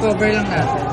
i-cover lang natin.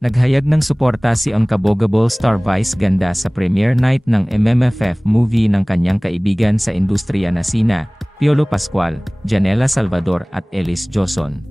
Naghayag ng suporta si Unkabogable Star Vice Ganda sa premiere night ng MMFF movie ng kanyang kaibigan sa industriya na sina, Piolo Pascual, Janela Salvador at Ellis Joson.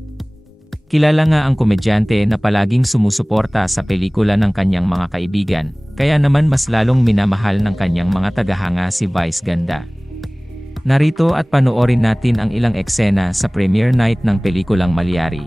Kilala nga ang komedyante na palaging sumusuporta sa pelikula ng kanyang mga kaibigan, kaya naman mas lalong minamahal ng kanyang mga tagahanga si Vice Ganda. Narito at panoorin natin ang ilang eksena sa premiere night ng pelikulang Malyari.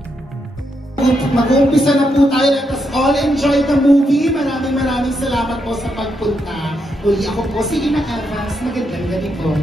Mag-uumpisa na po tayo. Let us all enjoy the movie. Maraming maraming salamat po sa pagpunta. Uli ako po si Ina Evans. Magandang gabi po.